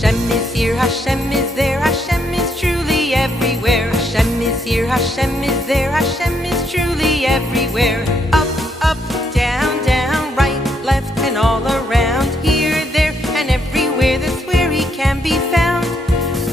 Hashem is here, Hashem is there, Hashem is truly everywhere. Hashem is here, Hashem is there, Hashem is truly everywhere. Up, up, down, down, right, left, and all around. Here, there, and everywhere. That's where He can be found.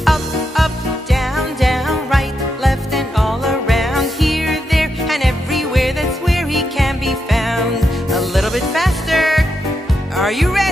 Up, up, down, down, right, left, and all around. Here, there, and everywhere. That's where He can be found. A little bit faster. Are you ready?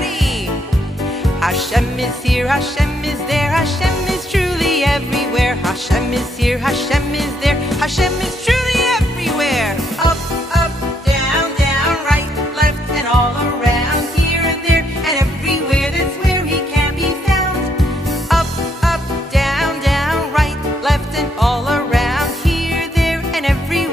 Is here, Hashem is there, Hashem is truly everywhere. Hashem is here, Hashem is there, Hashem is truly